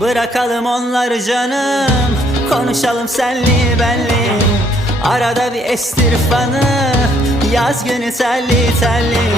Bırakalım onları canım. Konuşalım senli benli. Arada bir estir fanı. Yaz günü telli telli.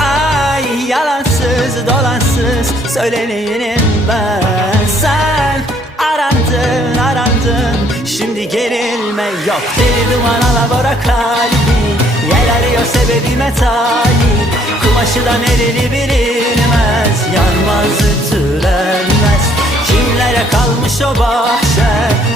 Ay yalansız dolansız Söyleneyim ben. Sen arandın arandın. Şimdi gerilme yok. Deli duman alabora kalbi. Yel arıyor sebebime talip. Kumaşı da nereli bilinmez Kalmış o bahçe.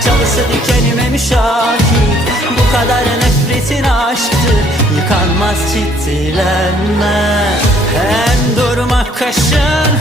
Çalısı dikenime müşahit Bu kadar nefretin aşktır Yıkanmaz ciddilenmez Hem durmak kaşın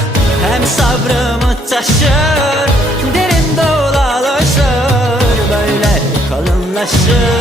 Hem sabrımı taşır. Derin dolaşır Böyle kalınlaşır